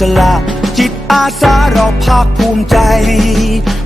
สละ จิตอาสาเราภาคภูมิใจ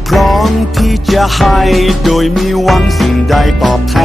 พร้อมที่จะให้โดยมีหวังสิ่งใดตอบแท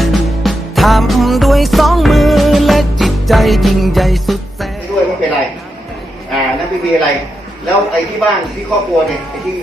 นทำด้วยสองมือและจิตใจยิ่งใหญ่สุดแสนด้วยไม่เป็นไร อ่านั่นไม่มีอะไร แล้วไอ้ที่บ้านที่ครอบครัวเนี่ยไอ้ที่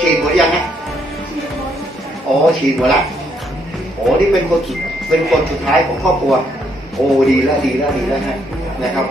ฉีดหมดยังไงอ๋อฉีดหมดละโอ้นี่เป็นคนสุดเป็นคนสุดท้ายของครอบครัว โอ้ดีแล้วดีแล้วดีแล้วฮะนะครับ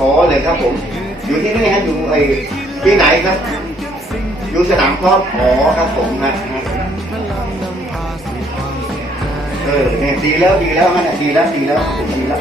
อ๋อเลยครับผม อยู่ที่นี่ฮะอยู่ไอ้ที่ไหนครับ อยู่สนามกอล์ฟอ๋อครับผมฮะเออเนี่ยดีแล้วดีแล้วฮะเนี่ยดีแล้วดีแล้วผมดีแล้ว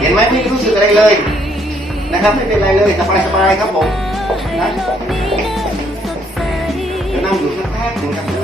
เห็นไหมไม่รู้สึกอะไรเลย นะครับ ไม่เป็นไรเลยสบายสบายครับผมนะเดี๋ยวนั่งอยู่สักแป๊บหนึงครับส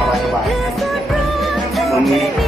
บายสบายๆมัน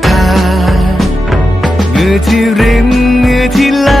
เหงื่อที่ริมเหงื่อที่ไหล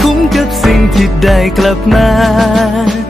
คุ้มกับสิ่งที่ได้กลับมา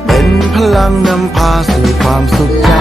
เป็นพลังนำพาสู่ความสุขใจ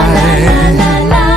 ลาลา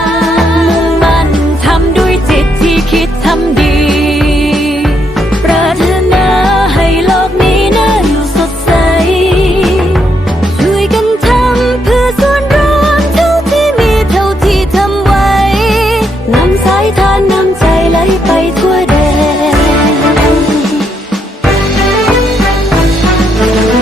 มุ่งมั่นทำด้วยจิตที่คิดทำดี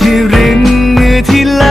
ที่รินเหงื่อที่ไหล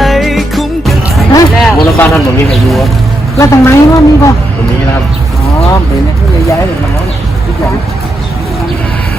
คุ้มกับสิ่งบนบ้านท่านผมมีใครอยู่ครับแล้วตรงไหนว่ามีป่ะตรงนี้นะครับอ๋อเดี๋ยวนี้เขาเลยย้ายเลยมาแล้วทุกอย่าง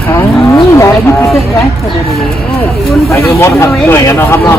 อ๋อนี่แหละที่จะย้ายเดี๋ยวเดี๋ยวเดี๋ยวเออคุณไปคือมดครับช่วยกันนะครับเนาะ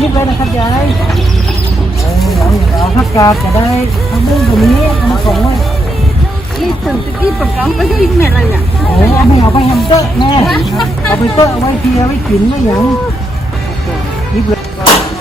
ยิบเลยนะครับยายเออเอาผักกาดจะได้ทำเรื่องตรงนี้ทำของไว้ นี่ถึงจะกี้ประกันไปด้วยแม่อะไรเนี่ยโอ้เอาไปเอาไปแฮมเตอร์แม่เอาไปเตอร์เอาไว้เทียไว้กินไม่หยังยิบเลย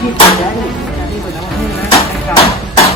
ยิบย้ายเลยนี่เป็นเอาให้นะให้เก่า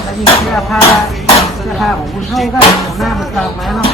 แล้วนี่เสื้อผ้าเสื้อผ้าของคุณเท่าก็หน้ามันตามมาเนาะ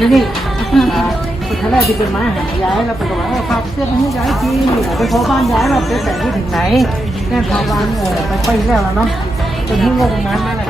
นี่นี่สุดท้ายแรกที่เป็นไม้หาย้ายเราไปกับว่าฝากเสื้อไปให้ย้ายทีไปพอบ้านย้ายเราไปแต่งที่ถึงไหนแน่พอบ้านเออไปไปแล้วแล้วเนาะเป็นหุ้นโลกนั้นนั่นแหละครับเป็น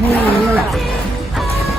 หุ้นนี้แหละ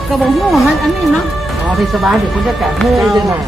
กระบอกหูมันอันนี้เนาะอ๋อที่สบายเดี๋ยวคุณจะแกะหุ้นเลยนะ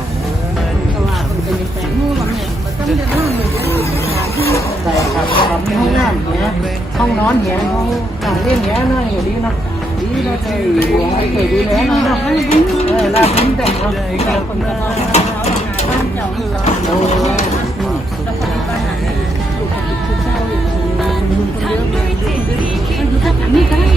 แต่ว่าเป็นแต่หูมันเนี่ยมันต้องจะนั่งเลยใช่ครับครับห้องน้ำเนี้ยห้องนอนเนี้ยห้องนั่งเล่นเนี้ยน่าอยู่ดีนะดีนะเจอหัวไอ้เก๋ดีแล้วเนาะเออลาบินแต่งเนาะคนก็บ้านเจ้าคือเราโอ้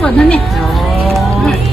อยู่แอบอยู่ที่ปนนั่นเนี่ยอ๋อ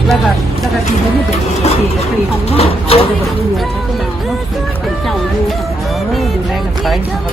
แล้วก็แล้วก็ทีนี้เป็นปีกับปีของนอกเขาจะแบบอยู่เขาก็มาเนาะเป็นเจ้าอยู่กับอ๋อดูแลกันไปนะครั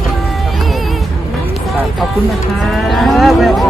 บขอบคุณนะครับขอ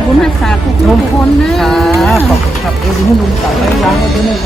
บคุณครักษาทุกคนนะครับขอบคุณครับเดี๋ยวดูให้ลุงต่อไปล้างไว้ด้วยนะ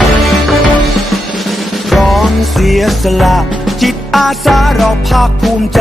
พร้อมเสียสละ จิตอาสาเราภาคภูมิใจ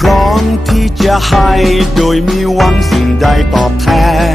พร้อมที่จะให้โดยมีหวังสิ่งใดตอบแท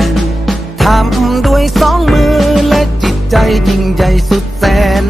น ทำด้วยสองมือและจิตใจยิ่งใหญ่สุดแสน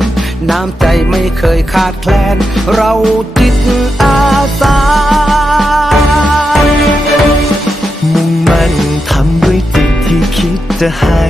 น้ำใจไม่เคยขาดแคลน เราจิตอาสา มุ่งมั่นทำด้วยจิตที่คิดจะให้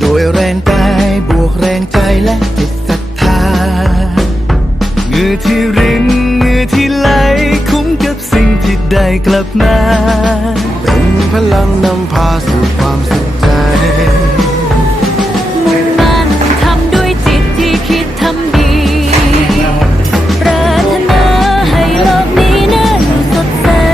โดยแรงกายบวกแรงใจและจิตศรัทธาเงื่อที่รินเงื่อที่ไหล คุ้มกับสิ่งที่ได้กลับมา เป็นพลัง